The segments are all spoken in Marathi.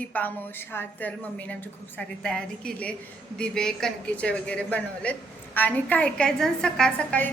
दीपामोशा तर मम्मीने आमची खूप सारी तयारी केली. आहे. दिवे कणकीचे वगैरे बनवलेत. आणि काही काही जण सकाळ सकाळी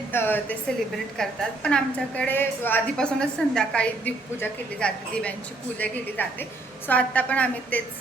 ते सेलिब्रेट करतात. पण आमच्याकडे आधीपासूनच संध्याकाळी दीपपूजा केली जाते. दिव्यांची पूजा केली जाते. सो आत्ता पण आम्ही तेच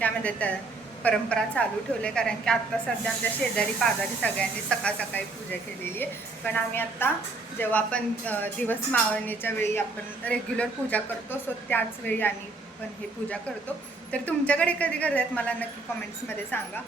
काय म्हणतात त्या परंपरा चालू ठेवले कारण की आत्ता सध्या आमच्या शेजारी पाजारी सगळ्यांनी सकाळ सकाळी पूजा केलेली आहे. पण आम्ही आत्ता जेव्हा आपण दिवस मावळणीच्या वेळी आपण रेग्युलर पूजा करतो सो त्याच वेळी आम्ही आपण ही पूजा करतो. तर तुमच्याकडे कधी करतात? मला नक्की कॉमेंट्समध्ये सांगा.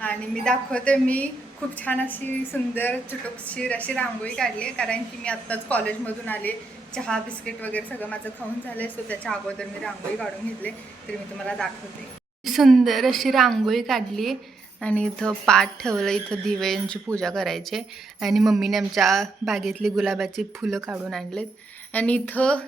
आणि मी दाखवते मी खूप छान अशी सुंदर चुटुकशीर अशी रांगोळी काढली आहे. कारण की मी आत्ताच कॉलेजमधून आले. चहा बिस्किट वगैरे सगळं माझं खाऊन झालं आहे सो त्याच्या अगोदर मी रांगोळी काढून घेतले तर मी तुम्हाला दाखवते. सुंदर अशी रांगोळी काढली आणि इथं पाठ ठेवलं. इथं दिव्यांची पूजा करायची आणि मम्मीने आमच्या बागेतली गुलाबाची फुलं काढून आणलेत. आणि इथं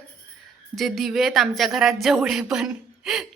जे दिवे आहेत आमच्या घरात जेवढे पण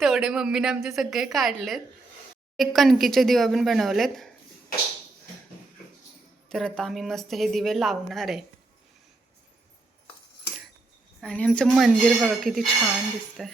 तेवढे मम्मीने आमचे सगळे काढलेत. एक कणकीचे दिवे पण बनवलेत. तर आता आम्ही मस्त हे दिवे लावणार आहे. आणि आमचं मंदिर बघा किती छान दिसतंय.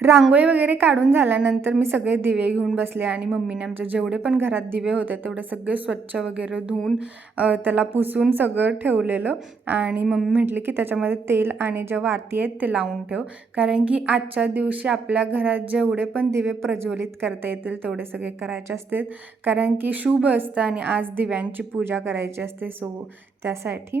रांगोळी वगैरे काढून झाल्यानंतर मी सगळे दिवे घेऊन बसले आणि मम्मीने आमच्या जेवढे पण घरात दिवे होते तेवढे सगळे स्वच्छ वगैरे धुवून त्याला पुसून सगळं ठेवलेलं. आणि मम्मी म्हटले की त्याच्यामध्ये तेल आणि ज्या वाती आहेत ते लावून ठेव. कारण की आजच्या दिवशी आपल्या घरात जेवढे पण दिवे प्रज्वलित करता येतील तेवढे सगळे करायचे असते कारण की शुभ असतं आणि आज दिव्यांची पूजा करायची असते. सो त्यासाठी.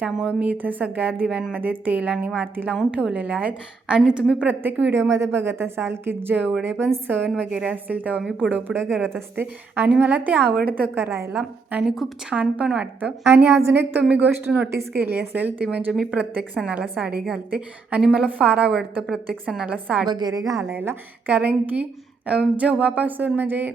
त्यामुळं मी इथं सगळ्या दिव्यांमध्ये तेल आणि माती लावून ठेवलेले आहेत. आणि तुम्ही प्रत्येक व्हिडिओमध्ये बघत असाल की जेवढे पण सण वगैरे असतील तेव्हा मी पुढं पुढं करत असते. आणि मला ते आवडतं करायला आणि खूप छान पण वाटतं. आणि अजून एक तुम्ही गोष्ट नोटीस केली असेल ती म्हणजे मी प्रत्येक सणाला साडी घालते. आणि मला फार आवडतं प्रत्येक सणाला साडी वगैरे घालायला. कारण की जेव्हापासून म्हणजे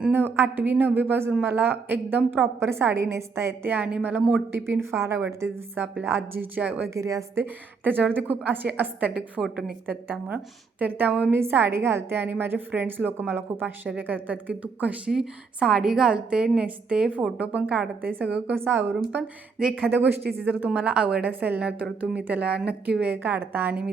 न आठवी नववीपासून मला एकदम प्रॉपर साडी नेसता येते आणि मला मोठी पिन फार आवडते जसं आपल्या आजीची वगैरे असते. त्याच्यावरती खूप असे अस्थेटिक फोटो निघतात त्यामुळं. तर त्यामुळे मी साडी घालते आणि माझे फ्रेंड्स लोक मला खूप आश्चर्य करतात की तू कशी साडी घालते नेसते फोटो पण काढते सगळं कसं आवरून. पण एखाद्या गोष्टीची जर तुम्हाला आवड असेल ना तर तुम्ही त्याला नक्की वेळ काढता आणि मी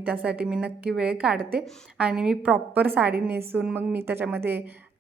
त्यासाठी मी नक्की वेळ काढते आणि मी प्रॉपर साडी नेसून मग मी त्याच्यामध्ये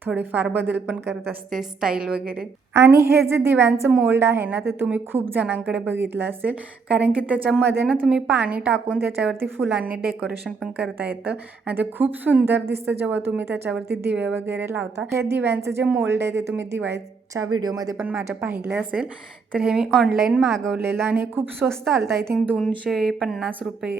थोडेफार बदल पण करत असते स्टाईल वगैरे. आणि हे जे दिव्यांचं मोल्ड आहे ना ते तुम्ही खूप जणांकडे बघितलं असेल. कारण की त्याच्यामध्ये ना तुम्ही पाणी टाकून त्याच्यावरती फुलांनी डेकोरेशन पण करता येतं. आणि ते खूप सुंदर दिसतं जेव्हा तुम्ही त्याच्यावरती दिवे वगैरे लावता. हे दिव्यांचं जे मोल्ड आहे ते तुम्ही दिवाळीच्या व्हिडिओमध्ये पण माझ्या पाहिलं असेल. तर हे मी ऑनलाईन मागवलेलं आणि हे खूप स्वस्त आलं आय थिंक दोनशे पन्नास रुपये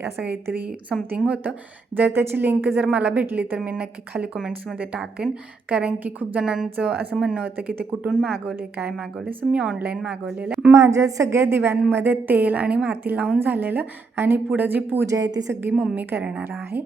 असं काहीतरी समथिंग होतं. जर त्याची लिंक जर मला भेटली तर मी नक्की खाली कमेंट्समध्ये टाकेन. कारण की खूप जणांचं असं म्हणणं होतं की ते कुठून मागवले काय मागवले? सो मी ऑनलाईन मागवलेलं. माझ्या सगळ्या दिव्यांमध्ये तेल आणि माती लावून झालेलं आणि पुढं जी पूजा आहे ती सगळी मम्मी करणार आहे.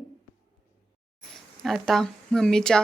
आता मम्मीच्या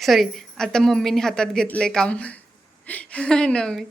सॉरी आता मम्मीने हातात घेतलंय काम. ना मी.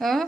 हं?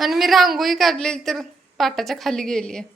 आणि मी रांगोळी काढलेली तर पाटाच्या खाली गेली आहे आहे.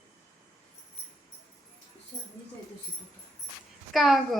का ग?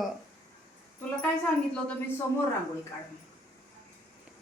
तुला काय सांगितलं होतं? मी समोर रांगोळी काढली.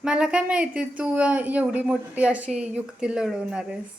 मला काय माहिती तू अ, एवढी मोठी अशी युक्ती लढवणार आहेस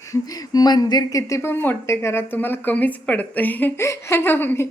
मंदिर किती पण मोठे करा तुम्हाला कमीच पडतंय. आणि मी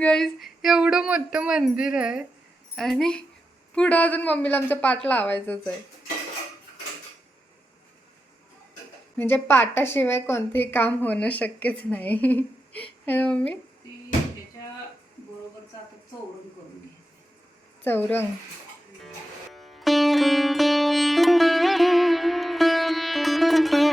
गाईज एवढं मोठं मंदिर आहे. आणि पुढं अजून मम्मीला आमच्या पाठ लावायचंच आहे. म्हणजे पाटाशिवाय कोणतेही काम होणं शक्यच नाही. है मम्मी? चौरंग.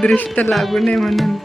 दृष्ट लागू नये म्हणून.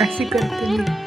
अशी करते मी.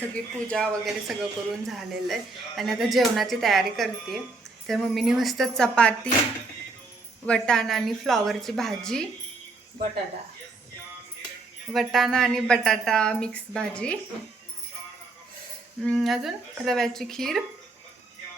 सगळी पूजा वगैरे सगळं करून झालेलं आहे. आणि आता जेवणाची तयारी करते. तर मम्मीने मस्त चपाती वटाणा आणि फ्लॉवरची भाजी बटाटा. वटाणा आणि बटाटा मिक्स भाजी अजून रव्याची खीर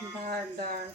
भात डाळ.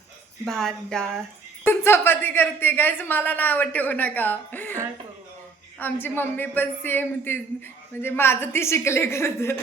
भात डाळ. चपाती करते गायच मला नाव ठेवू नका. आमची मम्मी पण सेम ती म्हणजे माझं ती शिकले खरं तर.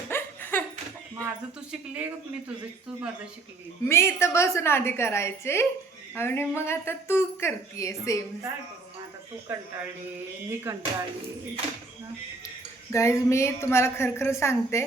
माझं तू शिकली मी तुझं? तू माझं शिकली. मी इथं बसून आधी करायचे. आणि मग आता तू करतीये सेम काय करू मग आता? तू कंटाळली मी कंटाळली. गाईज मी तुम्हाला खरं खरं सांगते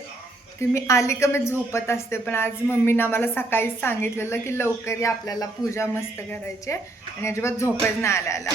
की मी आली का मी झोपत असते पण आज मम्मीनं आम्हाला सकाळीच सांगितलेलं की लवकर या आपल्याला पूजा मस्त करायची आहे. आणि अजिबात झोपच नाही आल्याला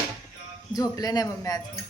झोपले नाही मम्मी आज.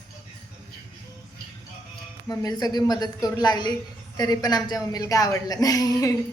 मम्मीला सगळी मदत करू लागली. तरी पण आमच्या मम्मीला काय आवडलं नाही.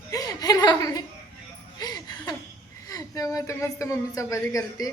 मम्मी तेव्हा ते मस्त मम्मी चपाती करते.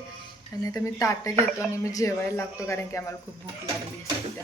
आणि आता मी ताटं घेतो आणि मी जेवायला लागतो कारण की आम्हाला खूप भूक लागली सध्या.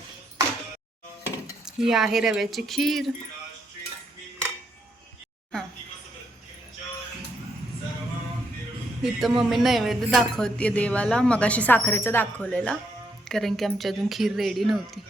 ही आहे रव्याची खीर. हां. इथं मम्मी नैवेद्य दाखवते देवाला. मगाशी साखरेचा दाखवलेला. कारण की आमची अजून खीर रेडी नव्हती.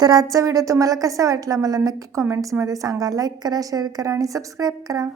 तर आजचा व्हिडिओ तुम्हाला कसा वाटला मला नक्की कॉमेंट्समध्ये सांगा. लाईक करा शेअर करा आणि सबस्क्राईब करा.